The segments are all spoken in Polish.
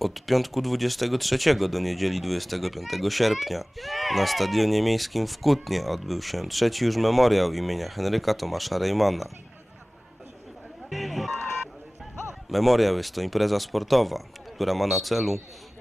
Od piątku 23 do niedzieli 25 sierpnia na Stadionie Miejskim w Kutnie odbył się trzeci już memoriał imienia Henryka Tomasza Reymana. Memoriał jest to impreza sportowa, która ma na celu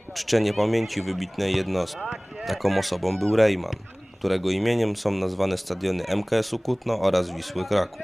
uczczenie pamięci wybitnej jednostki. Taką osobą był Rejman, którego imieniem są nazwane stadiony MKS-u Kutno oraz Wisły Kraków.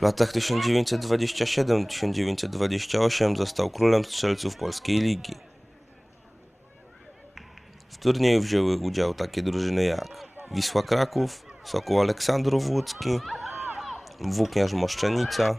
W latach 1927-1928 został królem strzelców Polskiej Ligi. W turnieju wzięły udział takie drużyny jak Wisła Kraków, Sokół Aleksandrów Łódzki, Włókniarz Moszczenica,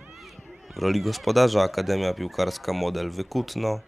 w roli gospodarza Akademia Piłkarska Model Wykutno,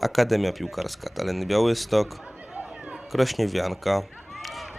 Akademia Piłkarska Talent Białystok, Krośniewianka,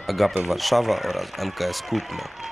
Agapę Warszawa oraz MKS Kutno.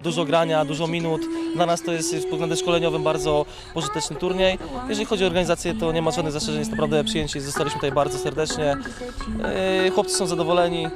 Dużo grania, dużo minut. Dla nas to jest pod względem szkoleniowym bardzo pożyteczny turniej. Jeżeli chodzi o organizację, to nie ma żadnych zastrzeżeń, jest naprawdę przyjęci. Zostaliśmy tutaj bardzo serdecznie. Yy, Chłopcy są zadowoleni.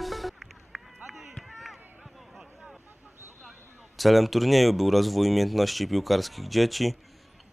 Celem turnieju był rozwój umiejętności piłkarskich dzieci,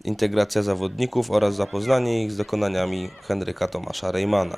integracja zawodników oraz zapoznanie ich z dokonaniami Henryka Tomasza Reymana.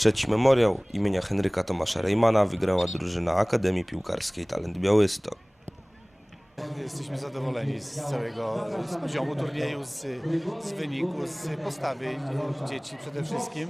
Trzeci memoriał imienia Henryka Tomasza Reymana wygrała drużyna Akademii Piłkarskiej Talent Białystok. Jesteśmy zadowoleni z całego z poziomu turnieju, z, z wyniku, z postawy dzieci przede wszystkim.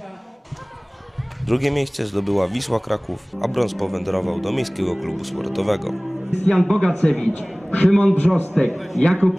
Drugie miejsce zdobyła Wisła Kraków, a brąz powędrował do Miejskiego Klubu Sportowego. Krystian Bogacewicz, Szymon Brzostek, Jakub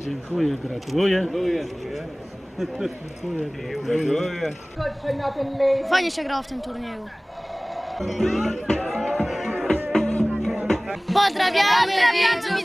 Dziękuję, gratuluję. Fajnie się grało w tym turnieju. Pozdrawiamy widzów